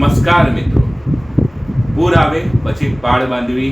નમસ્કાર મિત્રો. પૂર આવે પછી પાળ બાંધવી,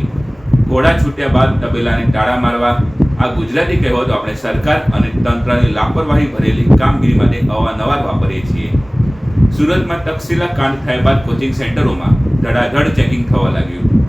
ઘોડા છૂટ્યા બાદ તબેલાને ટાળા મારવા. આ ગુજરાતી કહેવતો આપણે સરકાર અને તંત્રની લાપરવાહી ભરેલી કામગીરી માટે અવારનવાર વાપરીએ છીએ. સુરતમાં તક્ષશિલા કાંડ થયા બાદ કોચિંગ સેન્ટરોમાં ધડાધડ ચેકિંગ થવા લાગ્યું.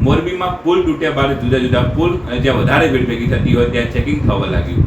મોરબીમાં પુલ તૂટ્યા બાદ જુદા જુદા પુલ અને જ્યાં વધારે ભીડ ભેગી થતી હોય ત્યાં ચેકિંગ થવા લાગ્યું.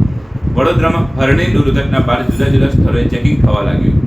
વડોદરામાં હરણી દુર્ઘટના બાદ જુદા જુદા સ્થળોએ ચેકિંગ થવા લાગ્યું.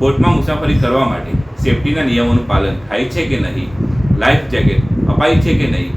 બોટમાં મુસાફરી કરવા માટે સેફટીના નિયમોનું પાલન થાય છે કે નહીં? લાઈફ જેકેટ અપાય છે કે નહીં?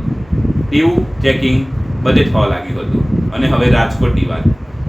ટીવું, ચેકિંગ બધે થવા લાગ્યું હતું. અને હવે રાજકોટની વાત.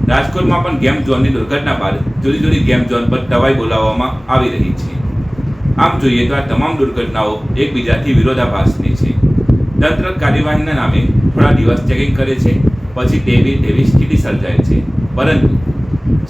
રાજકોટમાં પણ ગેમ ઝોનની દુર્ઘટના બાદ જુદી જુદી ગેમ ઝોન પર તવાઈ બોલાવવામાં આવી રહી છે. આમ જોઈએ તો આ તમામ દુર્ઘટનાઓ એકબીજાથી વિરોધાભાસની છે. તંત્ર કાર્યવાહીના નામે થોડા દિવસ ચેકિંગ કરે છે, પછી તેવી તેવી સ્થિતિ સર્જાય છે. પરંતુ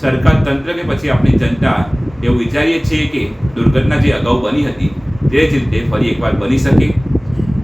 સરકાર તંત્ર કે પછી આપણી જનતા એવું વિચારીએ છીએ કે દુર્ઘટના જે અગાઉ બની હતી, તે જ રીતે ફરી એકવાર બની શકે.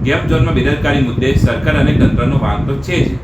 ગેમ ઝોનમાં બેદરકારી મુદ્દે સરકાર અને તંત્રનો વાંક તો છે જ.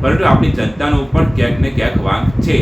પરંતુ આપણી જનતાનો પણ ક્યાંક ને ક્યાંક વાંક છે.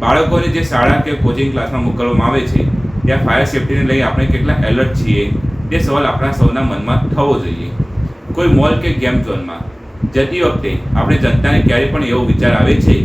બાળકોને જે શાળા કે કોચિંગ ક્લાસમાં મોકલવામાં આવે છે, ત્યાં ફાયર સેફટીને લઈ આપણે કેટલા એલર્ટ છીએ, તે સવાલ આપણા સૌના મનમાં થવો જોઈએ. કોઈ મોલ કે ગેમ ઝોનમાં જતી વખતે આપણે જનતાને ક્યારેય પણ એવો વિચાર આવે છે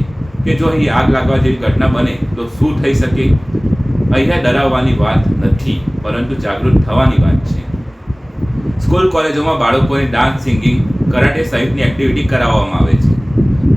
કે જો અહીં આગ લાગવા જેવી ઘટના બને, તો શું થઈ શકે? અહીંયા ડરાવવાની વાત નથી, પરંતુ જાગૃત થવાની વાત છે. સ્કૂલ કોલેજોમાં બાળકોને ડાન્સ, સિંગિંગ, કરાટે સહિતની એક્ટિવિટી કરાવવામાં આવે છે.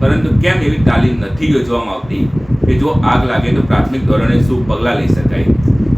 પરંતુ કેમ એવી તાલીમ નથી યોજવામાં આવતી કે જો આગ લાગે તો પ્રાથમિક ધોરણે શું પગલાં લઈ શકાય?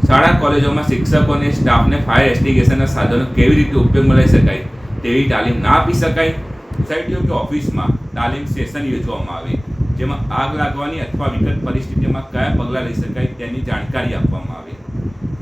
શાળા કોલેજોમાં શિક્ષકોને સ્ટાફને ફાયર એસ્ટિગેશનના સાધનો કેવી રીતે ઉપયોગમાં લઈ શકાય તેવી તાલીમ ના આપી શકાય? સોસાયટીઓ કે ઓફિસમાં તાલીમ સેશન યોજવામાં આવે. જેમાં આગ લાગવાની અથવા વિકટ પરિસ્થિતિમાં કયા પગલાં લઈ શકાય તેની જાણકારી આપવામાં આવે.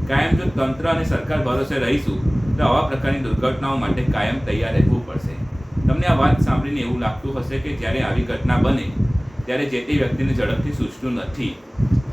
કાયમ જો તંત્ર અને સરકાર ભરોસે રહીશું, તો આવા પ્રકારની દુર્ઘટનાઓ માટે કાયમ તૈયાર રહેવું પડશે. તમને આ વાત સાંભળીને એવું લાગતું હશે કે જ્યારે આવી ઘટના બને, ત્યારે જે તે વ્યક્તિને ઝડપથી સૂચતું નથી.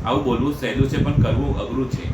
આવું બોલવું સહેલું છે પણ કરવું અઘરું છે.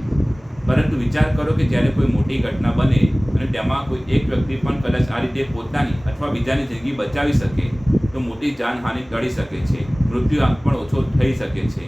પરંતુ વિચાર કરો કે જ્યારે કોઈ મોટી ઘટના બને અને તેમાં કોઈ એક વ્યક્તિ પણ કદાચ આ રીતે પોતાની અથવા બીજાની જિંદગી બચાવી શકે તો મોટી જાનહાનિ ટળી શકે છે. મૃત્યુ આંક પણ ઓછો થઈ શકે છે.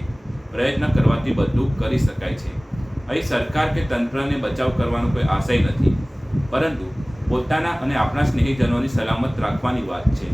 પ્રયત્ન કરવાથી બધું કરી શકાય છે. અહીં સરકાર કે તંત્રને બચાવ કરવાનો કોઈ આશય નથી. પરંતુ પોતાના અને આપણા સ્નેહીજનોની સલામત રાખવાની વાત છે.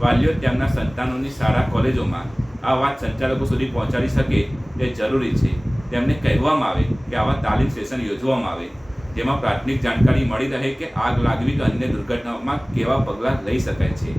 વાલીઓ તેમના સંતાનોની શાળા કોલેજોમાં આ વાત સંચાલકો સુધી પહોંચાડી શકે તે જરૂરી છે. તેમને કહેવામાં આવે કે આવા તાલીમ સેશન યોજવામાં આવે, જેમાં પ્રાથમિક જાણકારી મળી રહે કે આગ લાગવી કે અન્ય દુર્ઘટનાઓમાં કેવા પગલાં લઈ શકાય છે.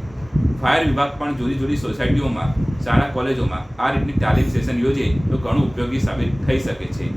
ફાયર વિભાગ પણ જુદી જુદી સોસાયટીઓમાં, શાળા કોલેજોમાં આ રીતની તાલીમ સેશન યોજે તો ઘણું ઉપયોગી સાબિત થઈ શકે છે.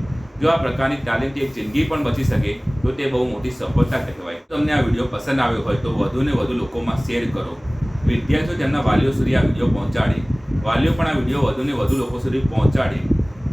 જો આ પ્રકારની તાલીમથી એક જિંદગી પણ બચી શકે, તો તે બહુ મોટી સફળતા કહેવાય. તમને આ વીડિયો પસંદ આવ્યો હોય તો વધુને વધુ લોકોમાં શેર કરો. વિદ્યાર્થીઓ તેમના વાલીઓ સુધી આ વીડિયો પહોંચાડે. વાલીઓ પણ આ વીડિયો વધુને વધુ લોકો સુધી પહોંચાડે.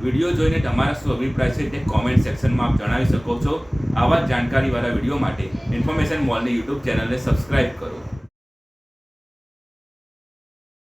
વીડિયો જોઈને તમારા શું અભિપ્રાય છે તે કોમેન્ટ સેક્શનમાં આપ જણાવી શકો છો. આવા જ જાણકારીવાળા વીડિયો માટે ઇન્ફોર્મેશન મોલની યુટ્યુબ ચેનલને સબસ્ક્રાઇબ કરો.